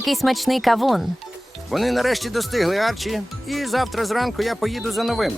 який смачний кавун. Вони нарешті достигли Арчі, і завтра зранку я поїду за новими.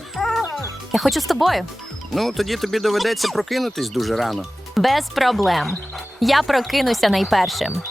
Я хочу з тобою. Ну, тоді тобі доведеться прокинутись дуже рано. Без проблем. Я прокинуся найпершим.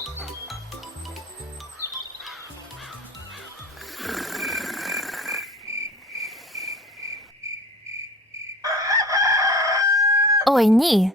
Ой, ні.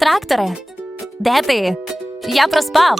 Тракторе, де ти? Я проспав.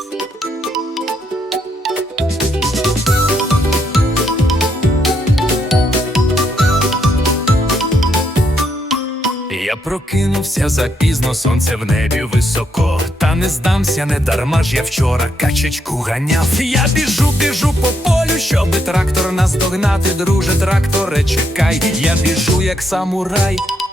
Прокинувся запізно, сонце в небі високо. Та не здамся, не дарма ж я вчора качечку ганяв. Я біжу, біжу по полю, щоби трактор наздогнати, друже, тракторе, чекай. Я біжу, як самурай.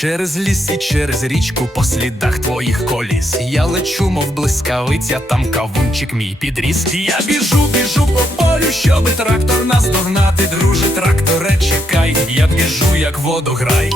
Через ліс і через річку по слідах твоїх коліс. Я лечу, мов блискавиця, там кавунчик мій підріс. Я біжу, біжу по полю, щоби трактор наздогнати, друже, тракторе, чекай. Я біжу, як водограй.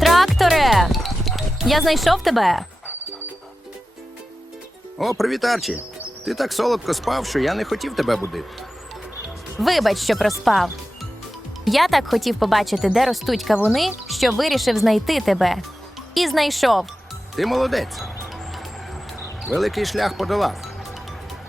Тракторе! Я знайшов тебе. О, привіт, Арчі. Ти так солодко спав, що я не хотів тебе будити. Вибач, що проспав. Я так хотів побачити, де ростуть кавуни, що вирішив знайти тебе. І знайшов. Ти молодець. Великий шлях подолав.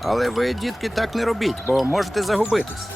Але ви, дітки, так не робіть, бо можете загубитись.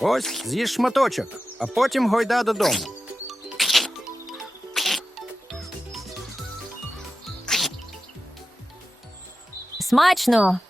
Ось з'їж шматочок, а потім гойда додому. Смачно!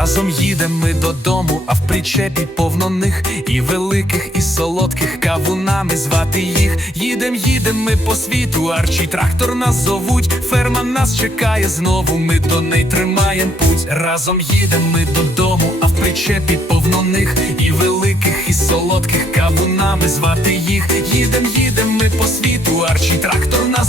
Разом їдем ми додому, а в причепі повно них і великих, і солодких кавунами звати їх. Їдем, їдем ми по світу, арчий трактор нас зовуть. Ферма нас чекає знову. Ми до неї тримаєм путь. Разом їдем ми додому, а в причепі повно них і великих, і солодких кавунами звати їх. Їдем, їдем ми по світу, арчий трактор нас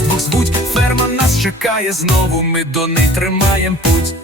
двох звуть. Ферма нас чекає знову. Ми до неї тримаєм путь.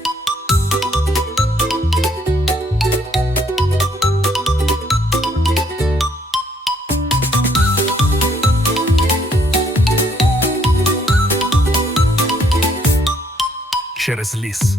Через ліс,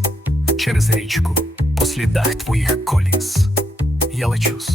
через річку, по слідах твоїх коліс. Я лечусь,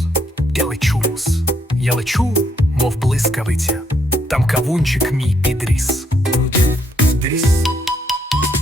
я лечусь, я лечу, мов блискавиця, там кавунчик мій підріс. Підріс.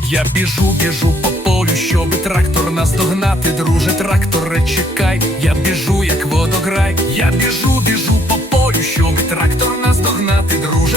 Я біжу, біжу по полю, щоб трактор наздогнати, друже, тракторе, чекай. Я біжу, як водограй. Я біжу, біжу по полю,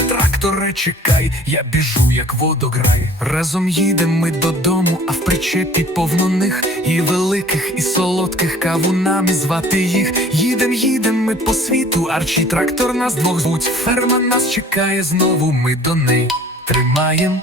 тракторе, чекай. Я біжу, як водограй. Разом їдем ми додому, а в причепі повно них і великих, і солодких кавунами звати їх. Їдем, їдем ми по світу, арчий трактор нас двох звуть. Ферма нас чекає знову, ми до неї тримаєм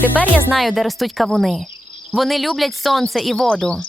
Тепер я знаю, де ростуть кавуни. Вони люблять сонце і воду.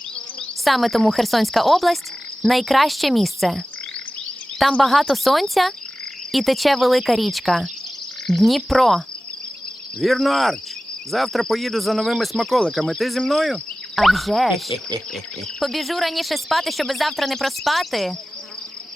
Саме тому Херсонська область найкраще місце. Там багато сонця і тече велика річка Дніпро. Вірно, Арч. Завтра поїду за новими смаколиками. Ти зі мною? А вже ж. Побіжу раніше спати, щоб завтра не проспати.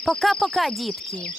Пока-пока, дітки.